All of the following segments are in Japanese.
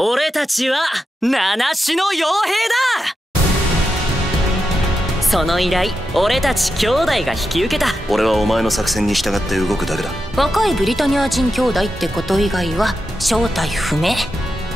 俺たちは七種の傭兵だ。その依頼俺たち兄弟が引き受けた。俺はお前の作戦に従って動くだけだ。若いブリタニア人兄弟ってこと以外は正体不明。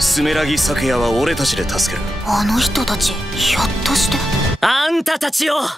スメラギ咲夜は俺たちで助ける。あの人たちひょっとして。あんたたちをぶっ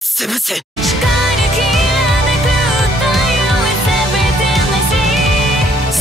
潰す。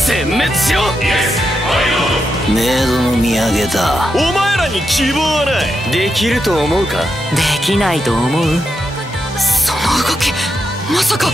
殲滅しろメイドの土産だ。お前らに希望はない。できると思うか？できないと思う？その動きまさか。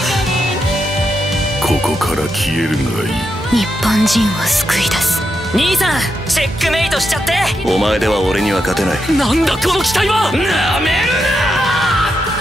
ここから消えるがいい。日本人を救い出す。兄さんチェックメイトしちゃって。お前では俺には勝てない。なんだこの機体は！なめる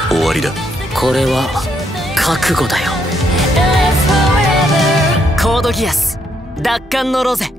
終わりだ。これは覚悟だよ。コードギアス奪還のロゼ